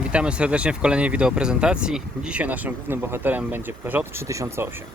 Witamy serdecznie w kolejnej wideo prezentacji. Dzisiaj naszym głównym bohaterem będzie Peugeot 3008.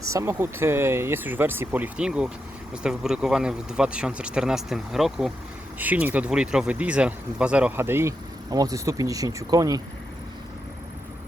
Samochód e, jest już w wersji po liftingu. Został wyprodukowany w 2014 roku. Silnik to dwulitrowy diesel 2.0 HDI o mocy 150 koni.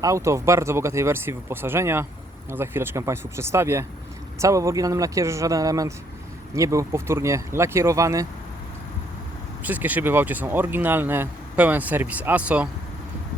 Auto w bardzo bogatej wersji wyposażenia. No, za chwileczkę Państwu przedstawię. Całe w oryginalnym lakierze, żaden element nie był powtórnie lakierowany. Wszystkie szyby w aucie są oryginalne, pełen serwis ASO,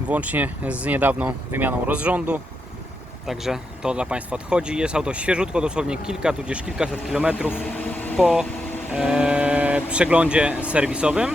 włącznie z niedawną wymianą rozrządu. Także to dla Państwa odchodzi. Jest auto świeżutko, dosłownie kilka, tudzież kilkaset kilometrów po e, przeglądzie serwisowym.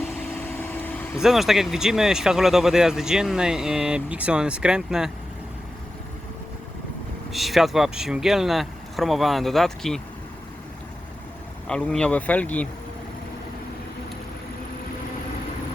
Z zewnątrz, tak jak widzimy, światło LEDowe do jazdy dziennej, e, biksony skrętne, światła przyśmgielne, chromowane dodatki, aluminiowe felgi,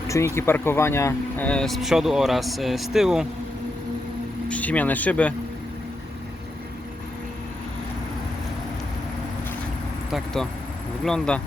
czujniki parkowania e, z przodu oraz e, z tyłu, przyciemiane szyby. Tak to wygląda.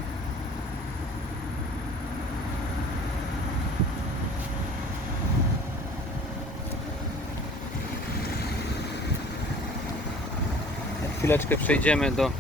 Chwileczkę przejdziemy do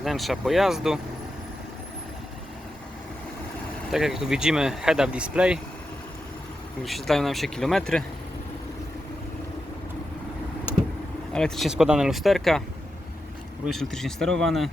wnętrza pojazdu. Tak jak tu widzimy, head-up display. Wyświetlają nam się kilometry. Elektrycznie składane lusterka. Również elektrycznie sterowane.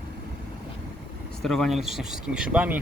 Sterowanie elektryczne wszystkimi szybami.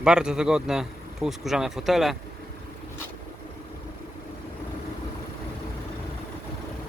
Bardzo wygodne, półskórzane fotele.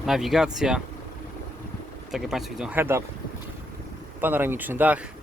Nawigacja. Tak jak Państwo widzą, head-up. Panoramiczny dach.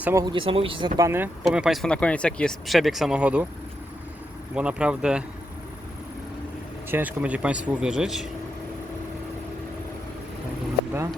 Samochód niesamowicie zadbany. Powiem Państwu na koniec, jaki jest przebieg samochodu, bo naprawdę ciężko będzie Państwu uwierzyć. Tak wygląda.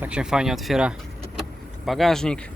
Tak się fajnie otwiera bagażnik.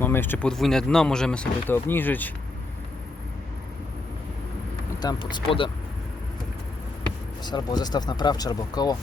Mamy jeszcze podwójne dno, możemy sobie to obniżyć. I tam pod spodem jest albo zestaw naprawczy, albo koło.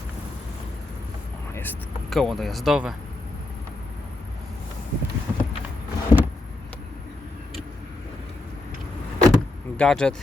Jest koło dojazdowe. Gadżet,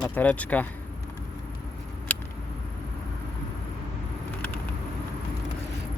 latareczka.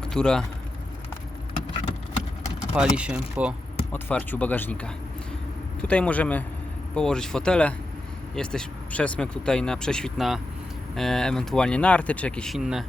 która pali się po otwarciu bagażnika. Tutaj możemy położyć fotele. Jest też przesmyk tutaj na prześwit na ewentualnie narty czy jakieś inne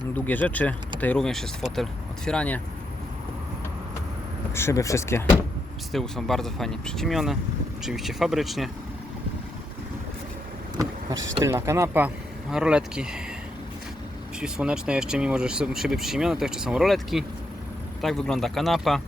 długie rzeczy. Tutaj również jest fotel otwieranie. Szyby wszystkie z tyłu są bardzo fajnie przyciemione, oczywiście fabrycznie. Nasz tylna kanapa, roletki przeciwsłoneczne jeszcze mimo, że są szyby przyciemione to jeszcze są roletki. Tak wygląda kanapa.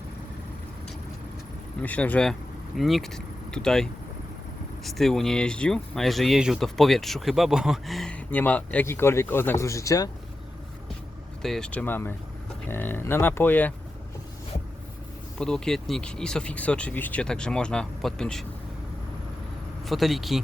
Myślę, że nikt tutaj z tyłu nie jeździł, a jeżeli jeździł to w powietrzu chyba, bo nie ma jakichkolwiek oznak zużycia. Tutaj jeszcze mamy e, na napoje podłokietnik i Sofixo oczywiście, także można podpiąć foteliki.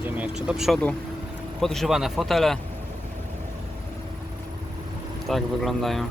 Idziemy jeszcze do przodu. Podgrzewane fotele. Tak wyglądają.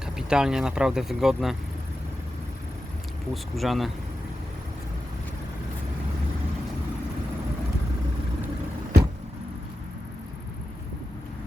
Kapitalnie, naprawdę wygodne. Półskórzane.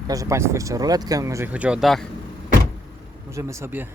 Pokażę Państwu jeszcze roletkę, jeżeli chodzi o dach. Możemy sobie,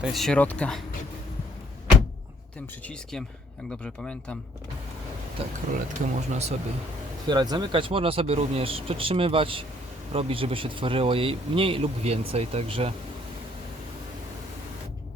to jest środka, tym przyciskiem, jak dobrze pamiętam. Tak, roletkę można sobie otwierać, zamykać. Można sobie również przytrzymywać, robić, żeby się tworzyło jej mniej lub więcej. Także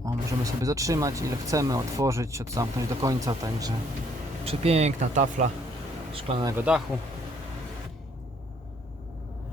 o, możemy sobie zatrzymać ile chcemy, otworzyć, od zamknąć do końca. Także przepiękna tafla szklanego dachu.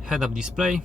Head-up display.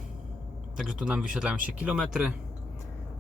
Także tu nam wyświetlają się kilometry.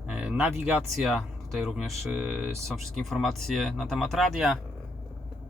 E, Nawigacja. Tutaj również e, są wszystkie informacje na temat radia.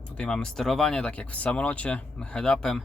Tutaj mamy sterowanie, tak jak w samolocie, head-upem.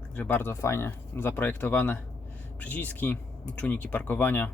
Także bardzo fajnie zaprojektowane przyciski, czujniki parkowania,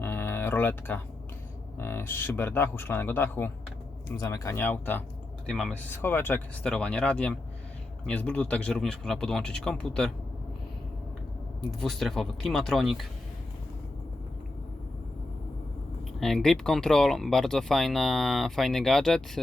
e, roletka, e, szyber dachu, szklanego dachu, zamykanie auta, Tutaj mamy schoweczek, sterowanie radiem. Jest Bluetooth, także również można podłączyć komputer. Dwustrefowy klimatronik. E, Grip Control, bardzo fajna, fajny gadżet.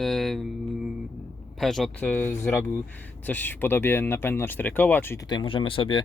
Peugeot yy, zrobił coś w podobie napędu na cztery koła, czyli tutaj możemy sobie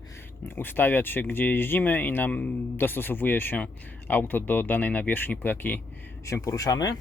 ustawiać gdzie jeździmy i nam dostosowuje się auto do danej nawierzchni, po jakiej się poruszamy.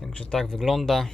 Także tak wygląda.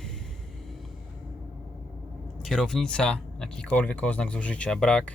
Kierownica, jakikolwiek oznak zużycia, brak.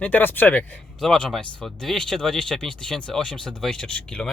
No i teraz przebieg. Zobaczą Państwo. 225 823 km.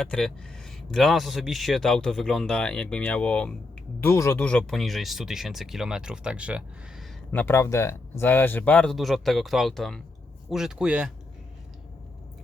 Dla nas osobiście to auto wygląda jakby miało dużo, dużo poniżej 100 tysięcy km. Także naprawdę zależy bardzo dużo od tego, kto auto użytkuje.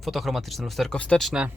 Fotochromatyczne lusterko wsteczne.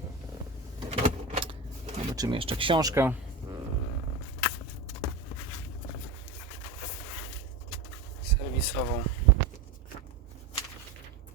Zobaczymy jeszcze książkę. Serwisową.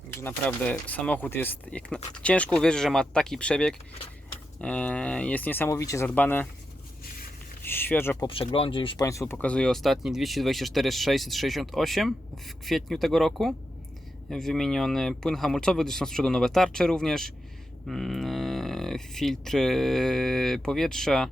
Także naprawdę samochód jest. Jak ciężko uwierzyć, że ma taki przebieg. E, Jest niesamowicie zadbane. Świeżo po przeglądzie już Państwu pokazuję ostatni 224 668 w kwietniu tego roku. Wymieniony płyn hamulcowy, gdyż są z przodu nowe tarcze również. Mm, Filtry powietrza.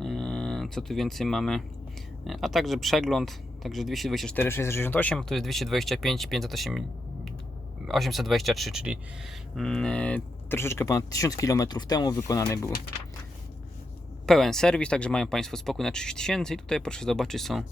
E, Co tu więcej mamy? A także przegląd. Także 224 668 to jest 225 508 823, czyli mm, troszeczkę ponad 1000 km temu wykonany był pełen serwis, także mają Państwo spokój na 3000 i tutaj proszę zobaczyć są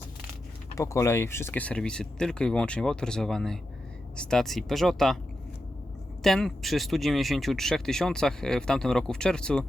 po kolei wszystkie serwisy tylko i wyłącznie w autoryzowanej stacji Peugeota. Ten przy 193 tysiącach e, w tamtym roku w czerwcu,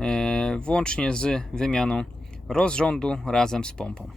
e, włącznie z wymianą rozrządu razem z pompą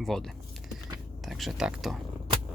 wody. Także tak to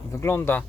wygląda.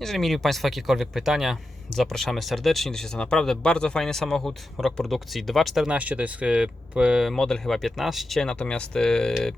Jeżeli mieli Państwo jakiekolwiek pytania, zapraszamy serdecznie. To jest to naprawdę bardzo fajny samochód. Rok produkcji 2.14, to jest p- model chyba 15, natomiast e,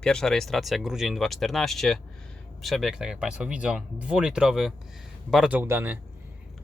pierwsza rejestracja grudzień 2.14. Przebieg, tak jak Państwo widzą, dwulitrowy, bardzo udany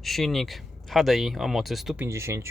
silnik HDI o mocy 150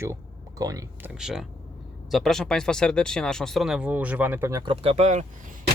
koni. Także zapraszam Państwa serdecznie na naszą stronę www.używanypewniak.pl.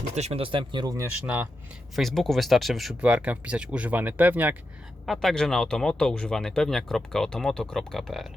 Jesteśmy dostępni również na Facebooku. Wystarczy wyszukiwarkę wpisać używany pewniak, a także na Otomoto używanypewniak.otomoto.pl.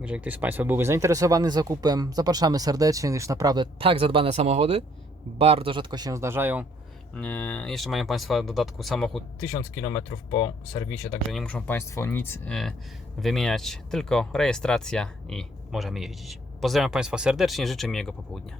Jeżeli ktoś z Państwa byłby zainteresowany zakupem, zapraszamy serdecznie. Już naprawdę tak zadbane samochody bardzo rzadko się zdarzają. E, Jeszcze mają Państwo w dodatku samochód 1000 km po serwisie, także nie muszą Państwo nic e, wymieniać, tylko rejestracja i możemy jeździć. Pozdrawiam Państwa serdecznie, życzę miłego popołudnia.